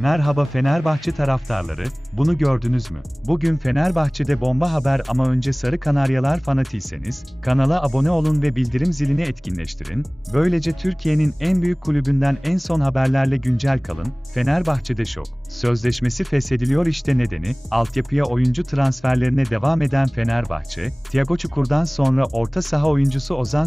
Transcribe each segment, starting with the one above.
Merhaba Fenerbahçe taraftarları, bunu gördünüz mü? Bugün Fenerbahçe'de bomba haber ama önce Sarı Kanaryalar fanatiyseniz, kanala abone olun ve bildirim zilini etkinleştirin. Böylece Türkiye'nin en büyük kulübünden en son haberlerle güncel kalın. Fenerbahçe'de şok. Sözleşmesi feshediliyor işte nedeni, altyapıya oyuncu transferlerine devam eden Fenerbahçe, Thiago Çukur'dan sonra orta saha oyuncusu Ozan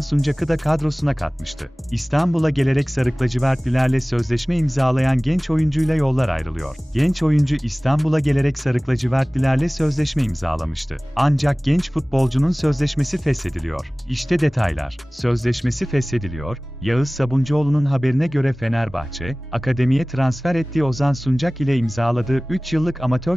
Suncak'ı da kadrosuna katmıştı. İstanbul'a gelerek Sarı Lacivertlilerle sözleşme imzalayan genç oyuncuyla yollar ayrılıyor. Genç oyuncu İstanbul'a gelerek Sarı Lacivertlilerle sözleşme imzalamıştı. Ancak genç futbolcunun sözleşmesi feshediliyor. İşte detaylar. Sözleşmesi feshediliyor. Yağız Sabuncuoğlu'nun haberine göre Fenerbahçe, akademiye transfer ettiği Ozan Suncak ile imzaladığı 3 yıllık amatör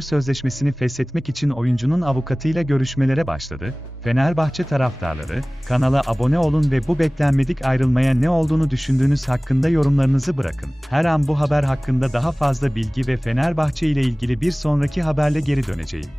sözleşmesini feshetmek için oyuncunun avukatıyla görüşmelere başladı. Fenerbahçe taraftarları, kanala abone olun ve bu beklenmedik ayrılmaya ne olduğunu düşündüğünüz hakkında yorumlarınızı bırakın. Her an bu haber hakkında daha bilgi ve Fenerbahçe ile ilgili bir sonraki haberle geri döneceğim.